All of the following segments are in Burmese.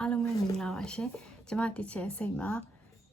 အားလုံးပဲမင်္ဂလာပါရှင်ကျမတီချယ်စိတ်ပါ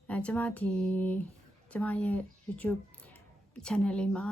အဲကျမဒီကျမရဲ့ YouTube channel လေးမှာ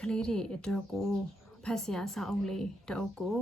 ကလေးတွေအတွက်ကိုဖတ်စရာစာအုပ်လေးတစ်အုပ်ကို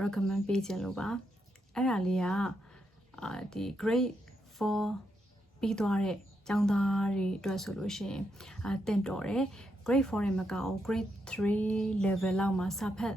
recommend ပေးခြင်းလို့ပါအဲ့ဒါလေးကအာဒီ grade 4ပြီးသွားတဲ့ကျောင်းသားတွေအတွက်ဆိုလို့ရှိရင်အာတင်တော်တယ် grade 4ရဲ့မကအောင် grade 3 level လောက်မှာစာဖတ်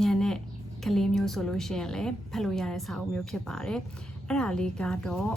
ဉာဏ်နဲ့ ကလေးမျိုးဆိုလို့ရှိရင်လည်းဖတ်လို့ရတဲ့စာအုပ်မျိုးဖြစ်ပါတယ်အဲ့ဒါလေးကတော့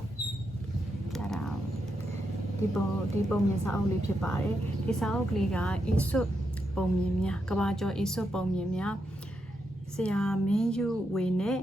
ဒါတော့ဒီပုံဒီပုံမြင်စာအုပ်လေးဖြစ်ပါတယ်ဒီစာအုပ်ကလေးက Aesop ပုံမြင်များကဘာကျော် Aesop ပုံမြင်များဆရာမင်းယူဝေနဲ့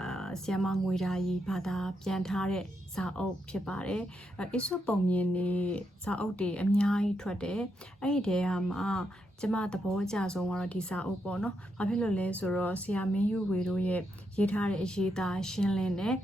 အာဆီယမငွေဓာကြီးဘာသာပြန်ထားတဲ့စာအုပ်ဖြစ်ပါတယ်အဲအစ်ဆွပုံမြင်နေစာအုပ်တွေအများကြီးထွက်တယ်အဲ့ဒီတဲကမှကျမသဘောအကျဆုံးကတော့ဒီစာအုပ်ပေါ့နော်ဘာဖြစ်လို့လဲဆိုတော့ဆီယမင်းယူဝေတို့ရဲ့ရေးထားတဲ့အရေးသားရှင်းလင်းတယ်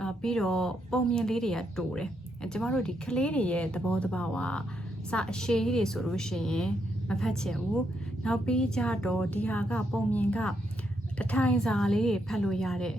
အာပြီးတော့ပုံမြင်လေးတွေကတူတယ်အဲကျမတို့ဒီကလေးတွေရဲ့သဘောတဘာဝစာအရှိကြီးတွေဆိုလို့ရှိရင်မဖတ်ချင်ဘူးနောက်ပြီးကြတော့ဒီဟာကပုံမြင်က တထိုင်စာလေးတွေဖတ်လို့ရတဲ့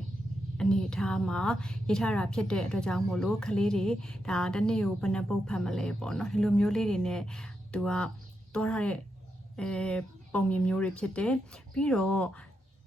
အနေအထားမှာရေးထားတာဖြစ်တဲ့အတွက်ကြောင့်မို့လို့ကလေးတွေဒါတစ်နေ့ကိုဘယ်နှပုတ်ဖတ်မလဲပေါ့နော်ဒီလိုမျိုးလေးတွေနဲ့သူကတောထားတဲ့အဲပုံမြင်မျိုးတွေဖြစ်တယ်ပြီးတော့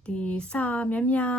ဒီစာများများ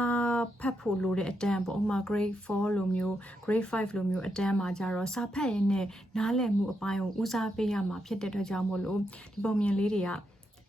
ဖတ်ဖို့လိုတဲ့အတန်းပေါ့ဥပမာ grade 4လိုမျိုး grade 5လိုမျိုးအတန်းမှာကြတော့စာဖတ်ရင်းနဲ့နားလည်မှုအပိုင်းကိုဦးစားပေးရမှာဖြစ်တဲ့အတွက်ကြောင့်မို့လို့ဒီပုံမြင်လေးတွေက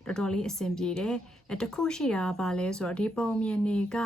တော်တော်လေးအဆင်ပြေတယ်အဲတခုရှိတာကဘာလဲဆိုတော့ဒီပုံမြင်တွေက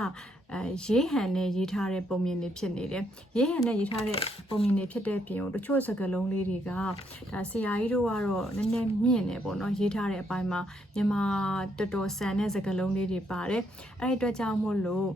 အဲရေးဟန်နဲ့ရေးထားတဲ့ပုံမြင်တွေဖြစ်နေတယ်ရေးဟန်နဲ့ရေးထားတဲ့ပုံမြင်တွေဖြစ်တဲ့ပြင်ကိုတချို့စကားလုံးလေးတွေကဒါဆရာကြီးတို့ကတော့နည်းနည်းမြင့်နေပေါ့နော်ရေးထားတဲ့အပိုင်းမှာမြန်မာတော်တော်ဆန်တဲ့စကားလုံးလေးတွေပါတယ်အဲ့ဒီအတွက်ကြောင့်မို့လို့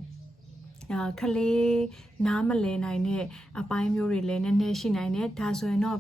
အာခလေးနားမလဲနိုင်တဲ့အပိုင်းမျိုးတွေလည်းနည်းနည်းရှိနိုင်တယ်ဒါဆိုရင်တော့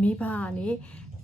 မိဘကနေ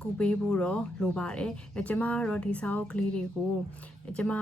ကူပေးဖို့တော့လိုပါတယ်။ကျမကတော့ဒီစာအုပ်ကလေးတွေကိုကျမ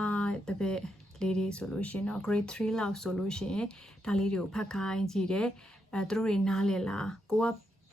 တပည့်လေးတွေဆိုလို့ရှိရင်တော့ grade 3လောက်ဆိုလို့ရှိရင်ဒါလေးတွေကိုဖတ်ခိုင်းကြည့်တယ်။အဲသူတို့တွေနားလည်လား။ကိုက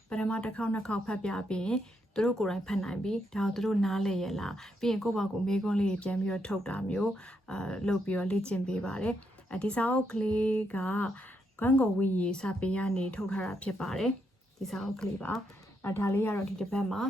ပထမတစ်ခေါက်နှစ်ခေါက်ဖတ်ပြပြီးရင်သူတို့ကိုယ်တိုင်ဖတ်နိုင်ပြီဒါကိုသူတို့နားလည်ရလားပြီးရင်ကိုယ့်ဘာကိုမေးခွန်းလေးတွေပြန်ပြီးတော့ထုတ်တာမျိုးအာလုပ်ပြီးတော့လေ့ကျင့်ပေးပါတယ်အဲဒီစာအုပ်ကလေးကကွမ်ကိုဝီရီစာပေရနေထုတ်ထားတာဖြစ်ပါတယ်ဒီစာအုပ်ကလေးပါအဲဒါလေးကတော့ဒီတစ်ပတ်မှာ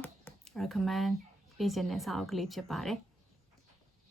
recommend ပေးခြင်းတဲ့စာအုပ်ကလေးဖြစ်ပါတယ်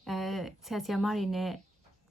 အဲဆရာဆရာမတွေနဲ့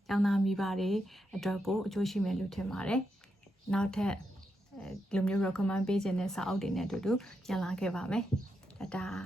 ကျောင်းသားမိဘတွေအတွက်ကိုအကျိုးရှိမယ်လို့ထင်ပါတယ်နောက်ထပ်အဲဒီလိုမျိုး recommend ပေးခြင်းတဲ့စာအုပ်တွေနဲ့အတူတူပြန်လာခဲ့ပါမယ်တတား